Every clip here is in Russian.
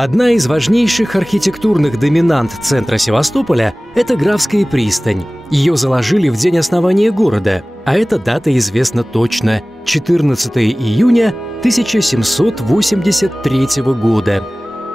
Одна из важнейших архитектурных доминант центра Севастополя – это Графская пристань. Ее заложили в день основания города, а эта дата известна точно – 14 июня 1783 года.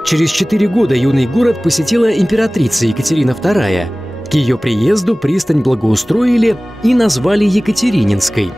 Через четыре года юный город посетила императрица Екатерина II. К ее приезду пристань благоустроили и назвали Екатерининской.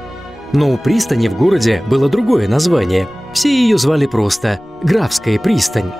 Но у пристани в городе было другое название. Все ее звали просто «Графская пристань».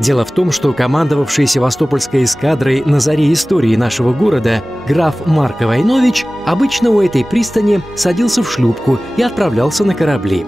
Дело в том, что командовавший Севастопольской эскадрой на заре истории нашего города граф Марко Войнович обычно у этой пристани садился в шлюпку и отправлялся на корабли.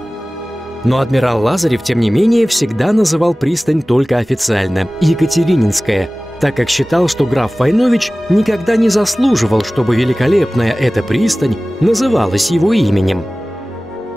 Но адмирал Лазарев, тем не менее, всегда называл пристань только официально – Екатерининская, так как считал, что граф Войнович никогда не заслуживал, чтобы великолепная эта пристань называлась его именем –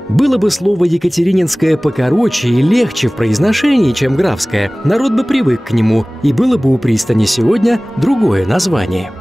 было бы слово «екатерининское» покороче и легче в произношении, чем «графское», народ бы привык к нему, и было бы у пристани сегодня другое название.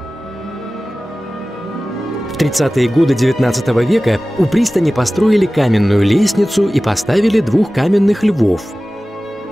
В 30-е годы XIX века у пристани построили каменную лестницу и поставили двух каменных львов –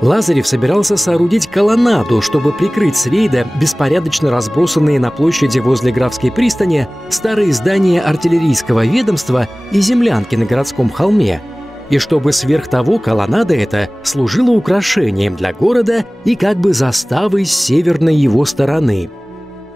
Лазарев собирался соорудить колоннаду, чтобы прикрыть с рейда беспорядочно разбросанные на площади возле Графской пристани старые здания артиллерийского ведомства и землянки на городском холме, и чтобы сверх того колоннада эта служила украшением для города и как бы заставой с северной его стороны.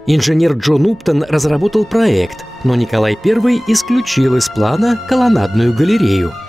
Инженер Джон Уптон разработал проект, но Николай I исключил из плана колоннадную галерею –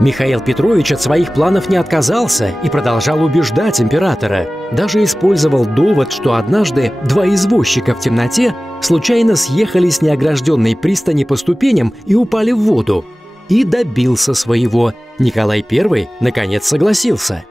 Михаил Петрович от своих планов не отказался и продолжал убеждать императора. Даже использовал довод, что однажды два извозчика в темноте случайно съехали с неогражденной пристани по ступеням и упали в воду. И добился своего. Николай I наконец согласился.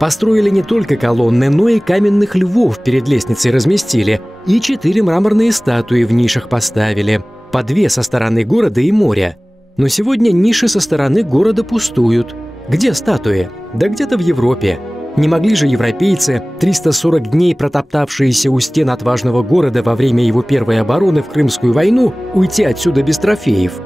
Построили не только колонны, но и каменных львов перед лестницей разместили, и четыре мраморные статуи в нишах поставили, по две со стороны города и моря – но сегодня ниши со стороны города пустуют. Где статуи? Да где-то в Европе. Не могли же европейцы, 340 дней протоптавшиеся у стен отважного города во время его первой обороны в Крымскую войну, уйти отсюда без трофеев.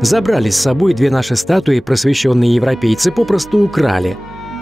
Забрали с собой две наши статуи, просвещенные европейцы попросту украли.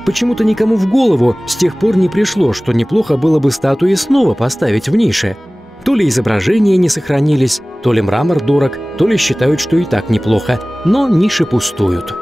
Почему-то никому в голову с тех пор не пришло, что неплохо было бы статуи снова поставить в нише – то ли изображения не сохранились, то ли мрамор дорог, то ли считают, что и так неплохо, но ниши пустуют.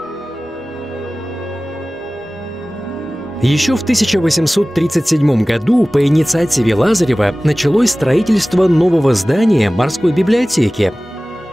Еще в 1837 году по инициативе Лазарева началось строительство нового здания морской библиотеки.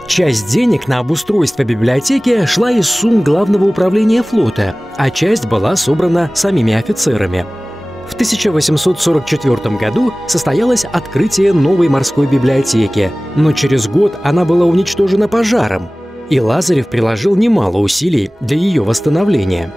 Часть денег на обустройство библиотеки шла из сумм Главного управления флота, а часть была собрана самими офицерами – в 1844 году состоялось открытие новой морской библиотеки, но через год она была уничтожена пожаром, и Лазарев приложил немало усилий для ее восстановления.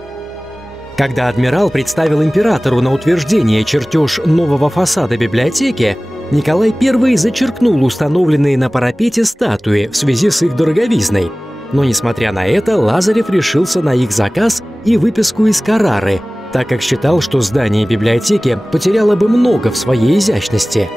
Когда адмирал представил императору на утверждение чертеж нового фасада библиотеки, Николай I зачеркнул установленные на парапете статуи в связи с их дороговизной. Но, несмотря на это, Лазарев решился на их заказ и выписку из Карары, так как считал, что здание библиотеки потеряло бы много в своей изящности.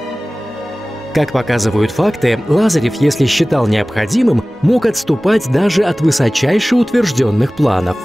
Как показывают факты, Лазарев, если считал необходимым, мог отступать даже от высочайше утвержденных планов.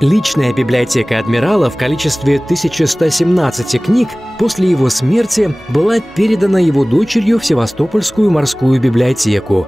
Личная библиотека адмирала в количестве 1117 книг после его смерти была передана его дочерью в Севастопольскую морскую библиотеку.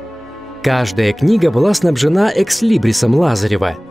Каждая книга была снабжена экслибрисом Лазарева –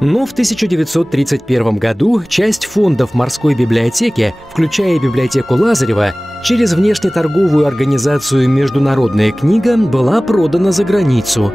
но в 1931 году часть фондов морской библиотеки, включая библиотеку Лазарева, через внешнеторговую организацию «Международная книга» была продана за границу.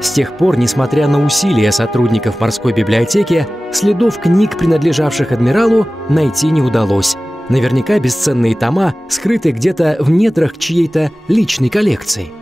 С тех пор, несмотря на усилия сотрудников морской библиотеки, следов книг, принадлежавших адмиралу, найти не удалось. Наверняка бесценные тома скрыты где-то в недрах чьей-то личной коллекции –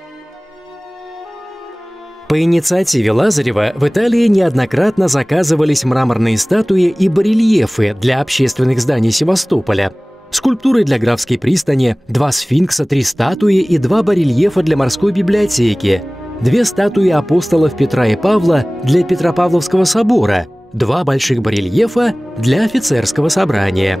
По инициативе Лазарева в Италии неоднократно заказывались мраморные статуи и барельефы для общественных зданий Севастополя. Скульптуры для графской пристани, два сфинкса, три статуи и два барельефа для морской библиотеки, две статуи апостолов Петра и Павла для Петропавловского собора, два больших барельефа для офицерского собрания.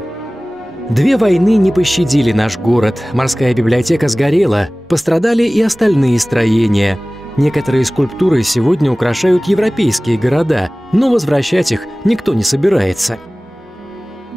Две войны не пощадили наш город, морская библиотека сгорела, пострадали и остальные строения – Некоторые скульптуры сегодня украшают европейские города, но возвращать их никто не собирается.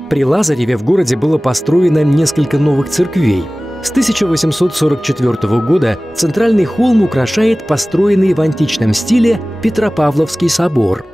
При Лазареве в городе было построено несколько новых церквей. С 1844 года центральный холм украшает построенный в античном стиле Петропавловский собор.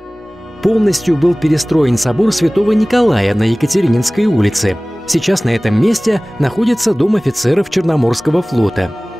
Полностью был перестроен собор Святого Николая на Екатерининской улице. Сейчас на этом месте находится дом офицеров Черноморского флота.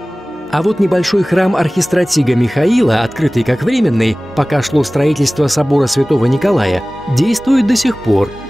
А вот небольшой храм архистратига Михаила, открытый как временный, пока шло строительство собора Святого Николая, действует до сих пор –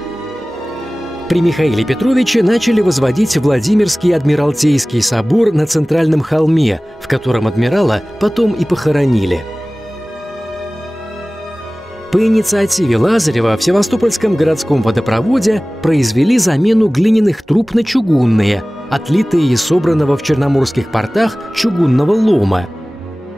при Михаиле Петровиче начали возводить Владимирский Адмиралтейский собор на Центральном холме, в котором адмирала потом и похоронили. По инициативе Лазарева в Севастопольском городском водопроводе произвели замену глиняных труб на чугунные, отлитые из собранного в черноморских портах чугунного лома –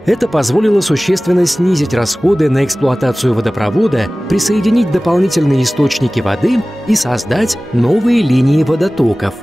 это позволило существенно снизить расходы на эксплуатацию водопровода, присоединить дополнительные источники воды и создать новые линии водотоков.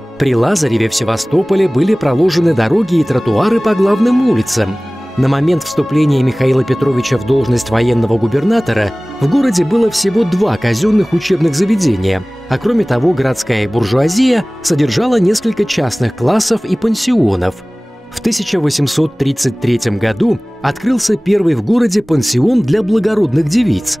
При Лазареве в Севастополе были проложены дороги и тротуары по главным улицам. На момент вступления Михаила Петровича в должность военного губернатора в городе было всего два казенных учебных заведения, а кроме того городская буржуазия содержала несколько частных классов и пансионов – в 1833 году открылся первый в городе пансион для благородных девиц.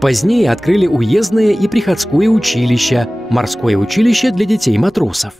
Позднее открыли уездное и приходское училище, морское училище для детей-матросов.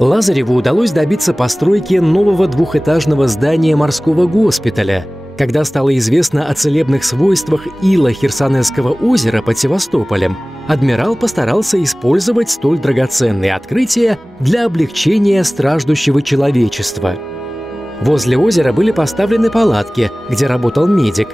Лазареву удалось добиться постройки нового двухэтажного здания морского госпиталя – когда стало известно о целебных свойствах ила Херсонесского озера под Севастополем, адмирал постарался использовать столь драгоценные открытия для облегчения страждущего человечества. Возле озера были поставлены палатки, где работал медик.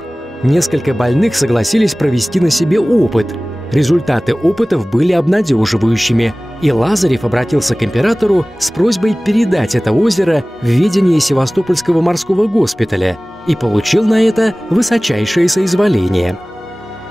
Несколько больных согласились провести на себе опыт. Результаты опытов были обнадеживающими, и Лазарев обратился к императору с просьбой передать это озеро в ведение Севастопольского морского госпиталя и получил на это высочайшее соизволение.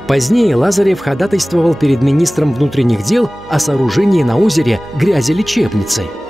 Позднее Лазарев ходатайствовал перед министром внутренних дел о сооружении на озере грязи-лечебницы. В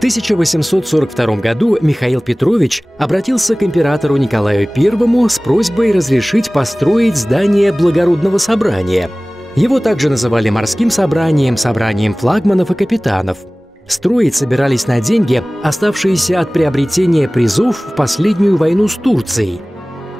1842 году Михаил Петрович обратился к императору Николаю I с просьбой разрешить построить здание благородного собрания – его также называли морским собранием, собранием флагманов и капитанов. Строить собирались на деньги, оставшиеся от приобретения призов в последнюю войну с Турцией.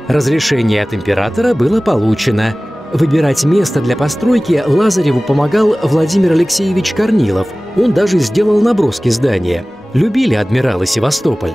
Разрешение от императора было получено. Выбирать место для постройки Лазареву помогал Владимир Алексеевич Корнилов. Он даже сделал наброски здания. Любили адмиралы Севастополь.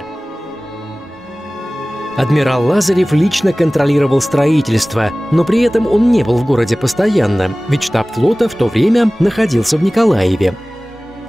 Адмирал Лазарев лично контролировал строительство, но при этом он не был в городе постоянно, ведь штаб флота в то время находился в Николаеве.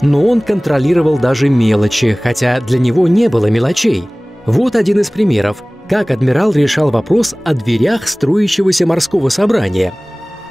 Но он контролировал даже мелочи, хотя для него не было мелочей. Вот один из примеров, как адмирал решал вопрос о дверях строящегося морского собрания.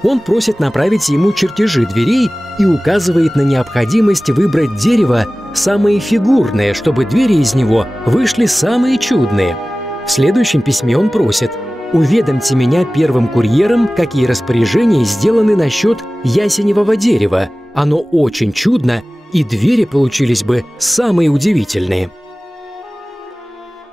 Он просит направить ему чертежи дверей и указывает на необходимость выбрать дерево самое фигурное, чтобы двери из него вышли самые чудные – в следующем письме он просит «Уведомьте меня первым курьером, какие распоряжения сделаны насчет ясеневого дерева. Оно очень чудно, и двери получились бы самые удивительные».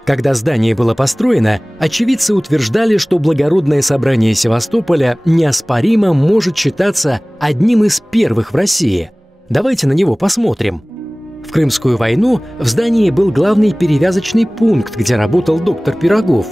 Когда здание было построено, очевидцы утверждали, что благородное собрание Севастополя неоспоримо может считаться одним из первых в России. Давайте на него посмотрим – в Крымскую войну в здании был главный перевязочный пункт, где работал доктор Пирогов.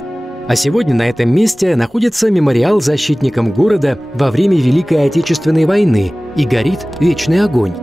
А сегодня на этом месте находится мемориал защитникам города во время Великой Отечественной войны и горит вечный огонь.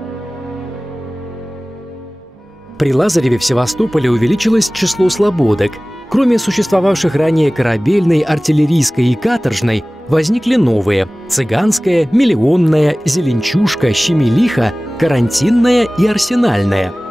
При Лазареве в Севастополе увеличилось число слободок. Кроме существовавших ранее корабельной, артиллерийской и каторжной, возникли новые – цыганская, миллионная, зеленчушка, щемелиха, карантинная и арсенальная –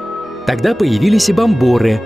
Тогда появились и бомборы.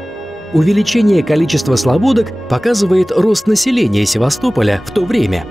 Увеличение количества слободок показывает рост населения Севастополя в то время.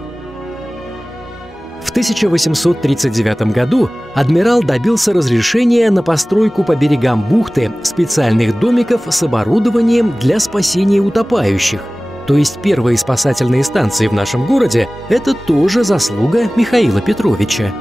В 1839 году адмирал добился разрешения на постройку по берегам бухты специальных домиков с оборудованием для спасения утопающих. То есть первые спасательные станции в нашем городе – это тоже заслуга Михаила Петровича.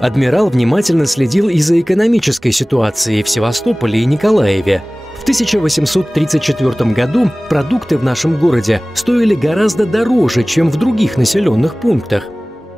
Адмирал внимательно следил и за экономической ситуацией в Севастополе и Николаеве. В 1834 году продукты в нашем городе стоили гораздо дороже, чем в других населенных пунктах.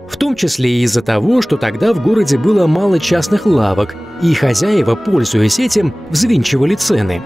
В том числе и из-за того, что тогда в городе было мало частных лавок, и хозяева, пользуясь этим, взвинчивали цены.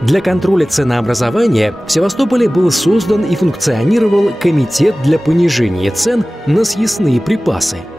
Для контроля ценообразования в Севастополе был создан и функционировал комитет для понижения цен на съестные припасы –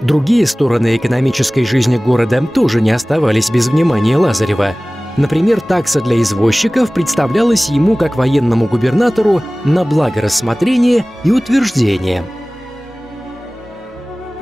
Другие стороны экономической жизни города тоже не оставались без внимания Лазарева. Например, такса для извозчиков представлялась ему как военному губернатору на благо рассмотрения и утверждения.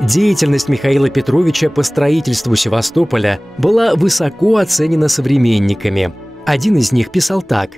Деятельность Михаила Петровича по строительству Севастополя была высоко оценена современниками. Один из них писал так.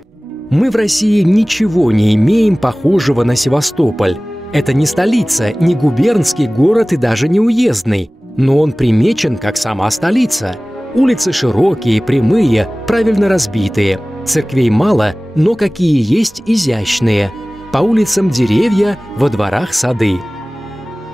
«Мы в России ничего не имеем похожего на Севастополь. Это не столица, не губернский город и даже не уездный, но он примечен как сама столица. Улицы широкие, прямые, правильно разбитые. Церквей мало, но какие есть изящные. По улицам деревья, во дворах сады.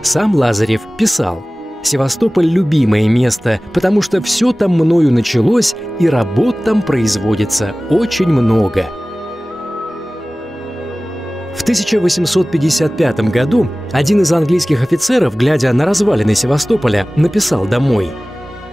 Сам Лазарев писал «Севастополь – любимое место, потому что все там мною началось, и работ там производится очень много». В 1855 году один из английских офицеров, глядя на развалины Севастополя, написал домой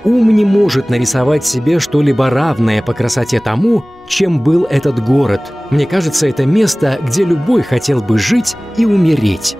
«Ум не может нарисовать себе что-либо равное по красоте тому, чем был этот город. Мне кажется, это место, где любой хотел бы жить и умереть».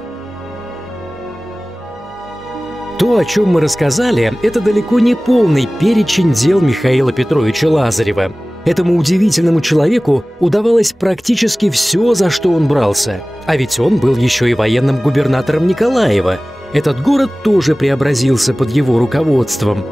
То, о чем мы рассказали, это далеко не полный перечень дел Михаила Петровича Лазарева. Этому удивительному человеку удавалось практически все, за что он брался. А ведь он был еще и военным губернатором Николаева. Этот город тоже преобразился под его руководством.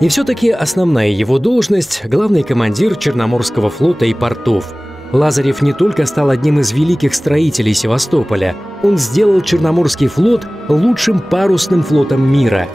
И все-таки основная его должность – главный командир Черноморского флота и портов. Лазарев не только стал одним из великих строителей Севастополя, он сделал Черноморский флот лучшим парусным флотом мира.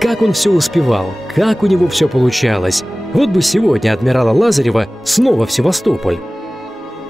Как он все успевал, как у него все получалось – вот бы сегодня адмирала Лазарева снова в Севастополь.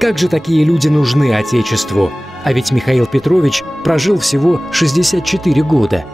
Как же такие люди нужны Отечеству? А ведь Михаил Петрович прожил всего 64 года.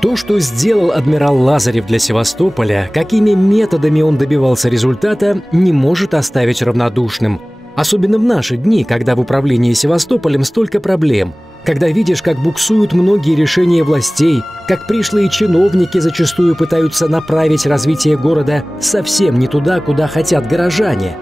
То, что сделал адмирал Лазарев для Севастополя, какими методами он добивался результата, не может оставить равнодушным. Особенно в наши дни, когда в управлении Севастополем столько проблем – когда видишь, как буксуют многие решения властей, как пришлые чиновники зачастую пытаются направить развитие города совсем не туда, куда хотят горожане.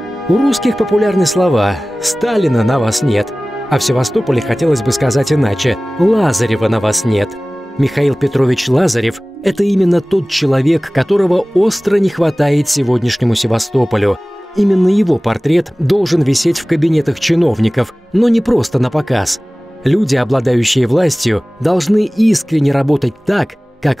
У русских популярны слова «Сталина на вас нет», а в Севастополе хотелось бы сказать иначе «Лазарева на вас нет». Михаил Петрович Лазарев – это именно тот человек, которого остро не хватает сегодняшнему Севастополю. Именно его портрет должен висеть в кабинетах чиновников, но не просто на показ – Люди, обладающие властью, должны искренне работать так, как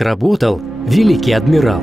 работал великий адмирал.